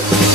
crack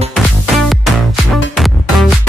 Thank you.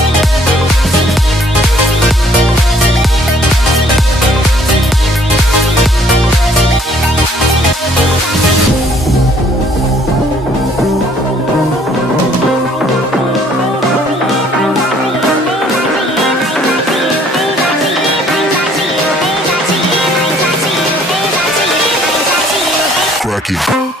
cracking.